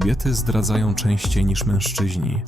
Kobiety zdradzają częściej niż mężczyźni.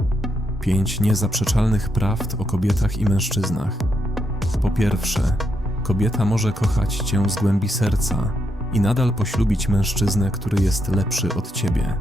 Pięć niezaprzeczalnych prawd o kobietach i mężczyznach. Po pierwsze, kobieta może kochać cię z głębi serca i nadal poślubić mężczyznę, który jest lepszy od ciebie.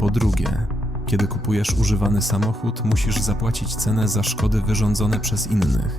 Po drugie, kiedy kupujesz używany samochód, musisz zapłacić cenę za szkody wyrządzone przez innych.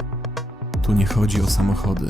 Tu nie chodzi o samochody.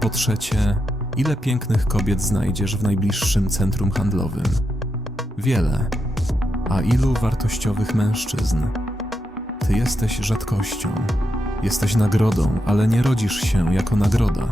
Po trzecie, ile pięknych kobiet znajdziesz w najbliższym centrum handlowym? Wiele. A ilu wartościowych mężczyzn? Ty jesteś rzadkością. Jesteś nagrodą, ale nie rodzisz się jako nagroda.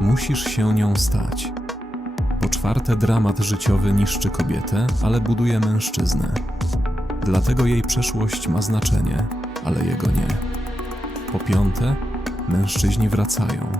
Musisz się nią stać. Po czwarte, dramat życiowy niszczy kobietę, ale buduje mężczyznę. Dlatego jej przeszłość ma znaczenie, ale jego nie. Po piąte, mężczyźni wracają,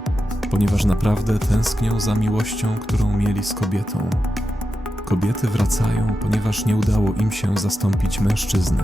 ponieważ naprawdę tęsknią za miłością, którą mieli z kobietą. Kobiety wracają, ponieważ nie udało im się zastąpić mężczyzny.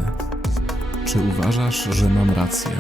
Czy uważasz, że mam rację?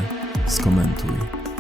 Skomentuj.